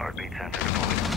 Heartbeat sensor deployed.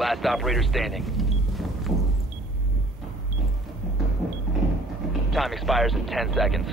Last operator standing. Time expires in 10 seconds.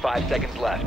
Five seconds left.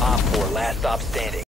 Op 4, last stop standing.